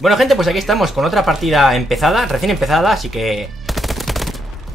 Bueno, gente, pues aquí estamos con otra partida empezada, recién empezada, así que...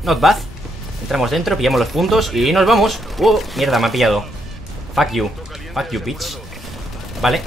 Not bad. Entramos dentro, pillamos los puntos y nos vamos. Uh, mierda, me ha pillado. Fuck you. Fuck you, bitch. Vale.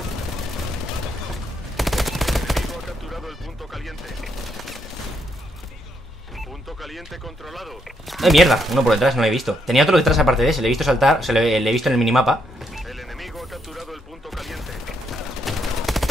¡Eh, mierda! Uno por detrás, no lo he visto. Tenía otro detrás aparte de ese, le he visto saltar, se le, le he visto en el minimapa. El enemigo ha capturado el punto caliente.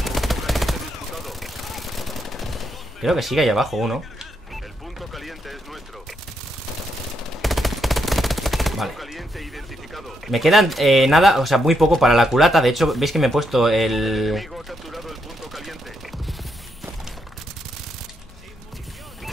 Punto caliente disputado. Creo que sigue ahí abajo uno. El punto caliente es nuestro. Vale. Me quedan eh, nada, o sea, muy poco para la culata. De hecho, veis que me he puesto El el...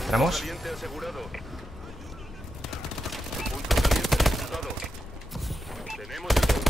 Entramos.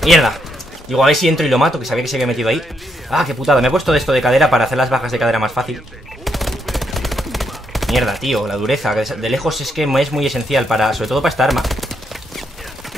¡Mierda! Digo, a ver si entro y lo mato, que sabía que se había metido ahí. Ah, qué putada. Me he puesto de esto de cadera para hacer las bajas de cadera más fácil. caliente. UAV enemigo encima. Mierda, tío, la dureza. De lejos es que es muy esencial para... Sobre todo para esta arma.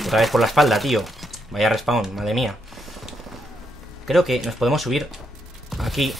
Otra vez por la espalda, tío. Vaya respawn, madre mía. Creo que nos podemos subir aquí.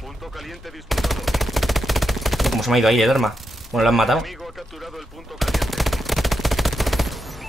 Punto caliente disputado. ¿Cómo se me ha ido ahí el arma? Bueno, lo han matado. Enemigo ha capturado el punto caliente.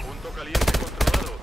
Punto caliente controlado.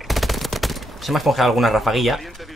Se me ha esponjado alguna rafaguilla. Caliente.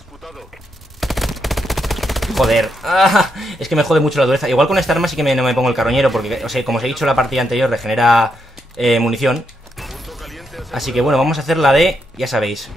Joder. Ah, es que me jode mucho la dureza. Igual con esta arma sí que me- no me pongo el carroñero. Porque, o sea, como os he dicho la partida anterior, regenera eh, munición. Así que bueno, vamos a hacer la de... Ya sabéis.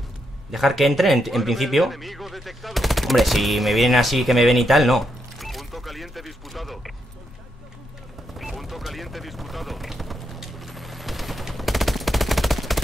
Dejar que entren en, principio. Hombre, si me vienen así que me ven y tal, no. Punto caliente disputado.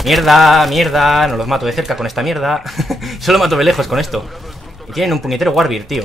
Mierda, mierda. No los mato de cerca con esta mierda. Solo mato de lejos con esto. Y tienen un puñetero Warbeard, tío.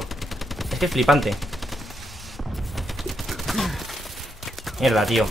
Es que es flipante. Mierda, tío.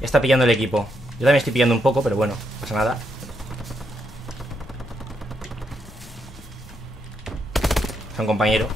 Está pillando el equipo. Yo también estoy pillando un poco, pero bueno, no pasa nada. Son compañero.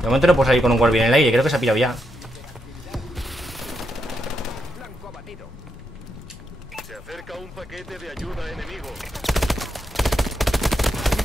De momento no puedo salir con un Warbeard en el aire, creo que se ha pirado ya. Un.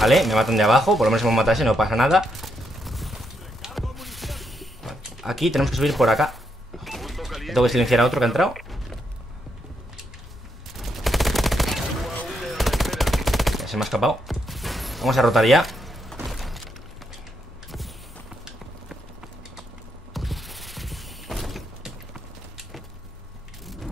Vale, me matan de abajo, por lo menos hemos matado ese, no pasa nada. Aquí tenemos que subir por acá. Tengo que silenciar a otro que ha entrado. Ya se me ha escapado. Vamos a rotar ya.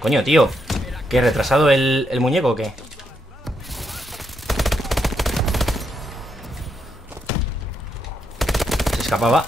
Coño, tío. ¿Qué? ¿Retrasado el, el muñeco o qué? Se escapaba.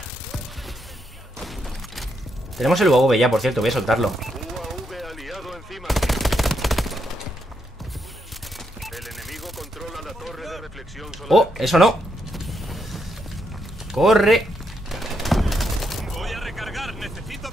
Tenemos el UAV ya, por cierto, voy a soltarlo. ¡Oh! ¡Eso no! ¡Corre!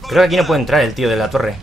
Creo que aquí no puede entrar el tío de la torre.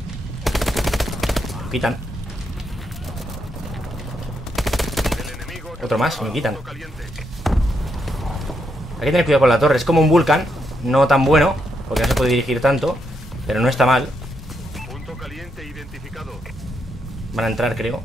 Lo quitan. Otro más, me quitan. Hay que tener cuidado con la torre. Es como un Vulcan. No tan bueno, porque no se puede dirigir tanto. Pero no está mal. Punto caliente identificado. Van a entrar, creo.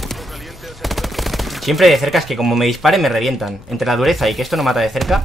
Punto caliente asegurado. Siempre de cerca es que como me disparen me revientan. Entre la dureza y que esto no mata de cerca.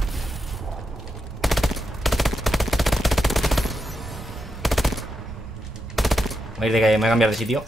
Voy a ir de calle, me voy a cambiar de sitio.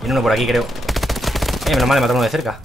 Viene uno por aquí, creo. Eh, menos mal, he matado uno de cerca.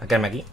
A quedarme aquí.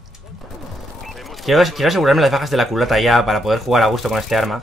Quiero, quiero asegurarme las bajas de la culata ya para poder jugar a gusto con este arma.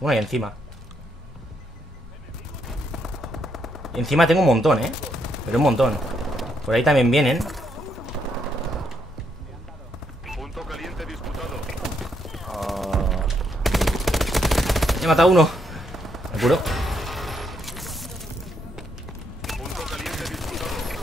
Uno ahí encima. Y encima tengo un montón, ¿eh? Pero un montón. Por ahí también vienen. Disputado. He matado uno. Me curo.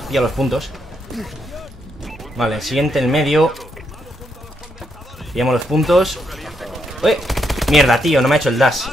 Pilla los puntos. Vale, siguiente en medio. Pillamos los puntos. ¡Eh! Mierda, tío, no me ha hecho el dash.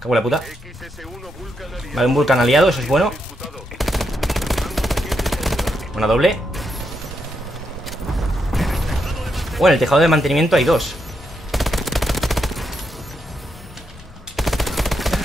Cago en la puta. Vale, un vulcan aliado, eso es bueno. Una doble. Bueno, el tejado de mantenimiento hay dos.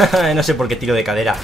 no sé por qué tiro de cadera.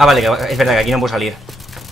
Ah, vale, es verdad que aquí no puedo salir.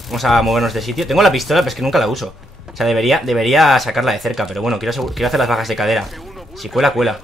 Vamos a movernos de sitio. Tengo la pistola, pero es que nunca la uso. O sea, debería, debería sacarla de cerca, pero bueno, quiero, quiero hacer las bajas de cadera. Si cuela, cuela.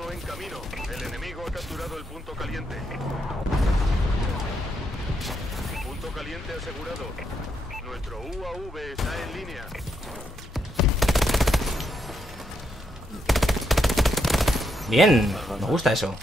Bien, me gusta eso.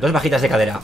Dos bajitas de cadera.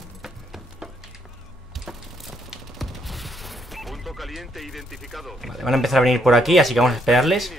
Punto caliente identificado. Vale, van a empezar a venir por aquí, así que vamos a esperarles.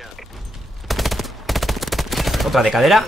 Otra de cadera.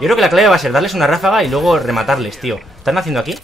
Yo creo que la clave va a ser darles una ráfaga y luego rematarles, tío. ¿Están haciendo aquí?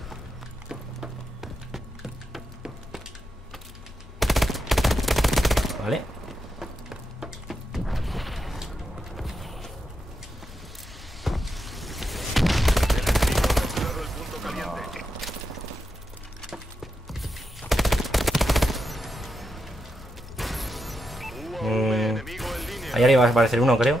Ahí arriba va a aparecer uno, creo.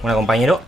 Bueno, compañero.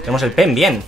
Tenemos el pen, bien.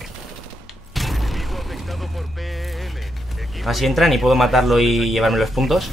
Así entran y puedo matarlo y llevarme los puntos.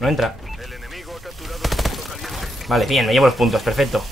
No entra. Vale, bien, me llevo los puntos, perfecto.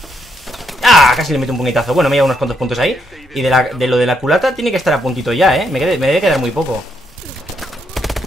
¡Ah! Casi le meto un puñetazo. Bueno, me llevo unos cuantos puntos ahí. Y de, la- de lo de la culata tiene que estar a puntito ya, ¿eh? Me, quede- me debe quedar muy poco.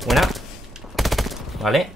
Buena. Vale.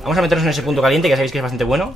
Vamos a meternos en ese punto caliente, que ya sabéis que es bastante bueno.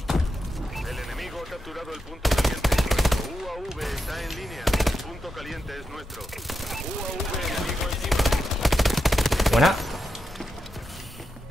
El enemigo ha capturado el punto caliente. Nuestro UAV está en línea. El punto caliente es nuestro. UAV enemigo encima. Buena.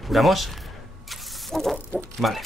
Curamos. Vale.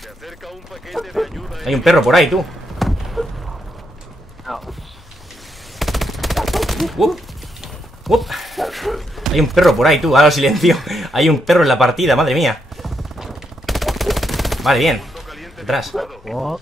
Hay un perro por ahí, tú. Up. Up. Hay un perro por ahí, tú. Ahora silencio. Hay un perro en la partida, madre mía. Vale, bien. Disputado.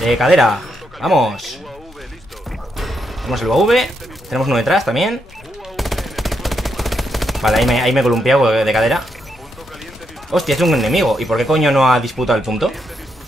De cadera. Vamos. Tenemos el UAV. Tenemos uno detrás también. Vale, ahí me, ahí he columpiado de cadera. Hostia, es un enemigo. ¿Y por qué coño no ha disputado el punto?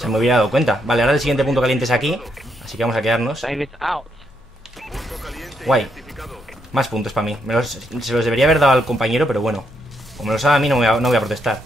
Se me hubiera dado cuenta. Vale, ahora el siguiente punto caliente es aquí. Así que vamos a quedarnos. Save it out. Punto caliente Guay. Más puntos para mí. Me los- se los debería haber dado al compañero, pero bueno. Como me los ha a mí, no voy a, no voy a protestar.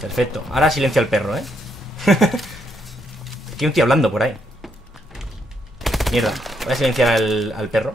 Perfecto. Ahora silencio al perro, ¿eh? Aquí hay un tío hablando por ahí. Mierda. Voy a silenciar al, al perro.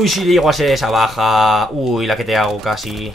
Uy, si llego a ser esa baja. Uy, la que te hago casi.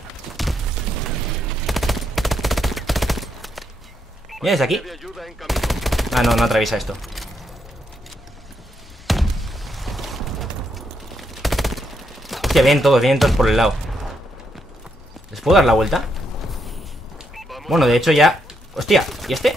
Mira, desde aquí. Ah, no, no atraviesa esto. Hostia, vienen todos, vienen todos por el lado. ¿Les puedo dar la vuelta? Bueno, de hecho ya... Hostia, ¿y este?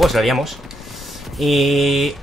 Oh, se lo haríamos. Y...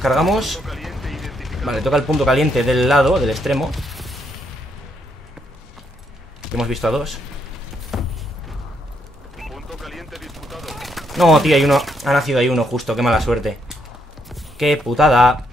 Cargamos... Vale, toca el punto caliente del lado, del extremo. Hemos visto a dos. No, tío, hay uno. Ha nacido ahí uno justo, qué mala suerte. Qué putada.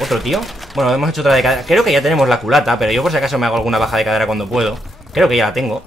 Otro tío. Bueno, hemos hecho otra de cadera. Creo que ya tenemos la culata, pero yo por si acaso me hago alguna baja de cadera cuando puedo. Creo que ya la tengo.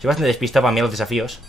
Soy bastante despistado para mí los desafíos.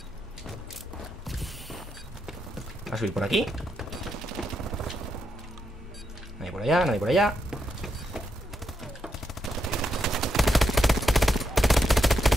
A subir por aquí. Nadie por allá, nadie por allá.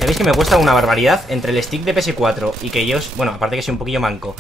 Ya veis que me cuesta una barbaridad entre el stick de PS4 y que yo... Bueno, aparte que soy un poquillo manco.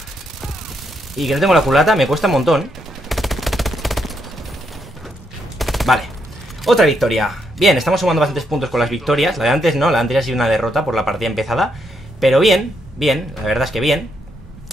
Y que no tengo la culata, me cuesta un montón. Vale. Otra victoria. Bien, estamos sumando bastantes puntos con las victorias. La de antes no, la de antes ha sido una derrota por la partida empezada. Pero bien, bien, la verdad es que bien.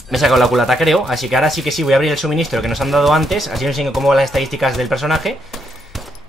Me he sacado la culata, creo. Así que ahora sí que sí voy a abrir el suministro que nos han dado antes. Así os enseño cómo van las estadísticas del personaje.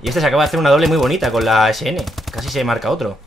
Y este se acaba de hacer una doble muy bonita con la SN. Casi se marca otro.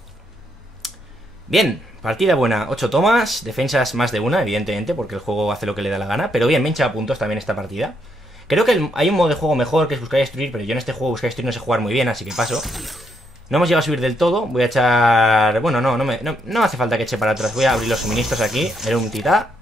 Bien, partida buena. 8 tomas, defensas más de una, evidentemente, porque el juego hace lo que le da la gana. Pero bien, me hincha a puntos también esta partida. Creo que hay un modo de juego mejor que es buscar y destruir, pero yo en este juego buscar destruir no sé jugar muy bien, así que paso. No hemos llegado a subir del todo, voy a echar... Bueno, no, no, me, no, no hace falta que eche para atrás, voy a abrir los suministros aquí, era un titá.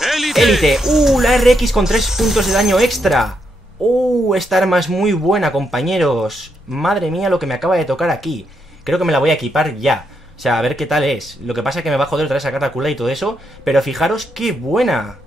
¡Élite! ¡Uh! La RX con 3 puntos de daño extra. ¡Uh! Esta arma es muy buena, compañeros. Madre mía lo que me acaba de tocar aquí. Creo que me la voy a equipar ya. O sea, a ver qué tal es. Lo que pasa es que me va a joder otra vez sacar la cula y todo eso. Pero fijaros qué buena.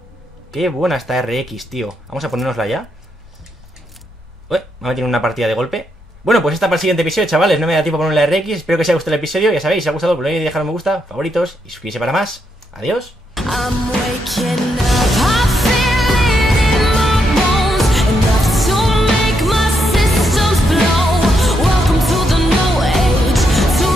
Qué buena esta RX, tío. Vamos a ponérnosla ya. Ué, me a meter en una partida de golpe. Bueno, pues esta para el siguiente episodio, chavales. No me da tiempo poner la RX. Espero que os haya gustado el episodio. Ya sabéis, si os ha gustado, pues no olvidéis dejar un me gusta, favoritos y suscribirse para más. Adiós. I'm waking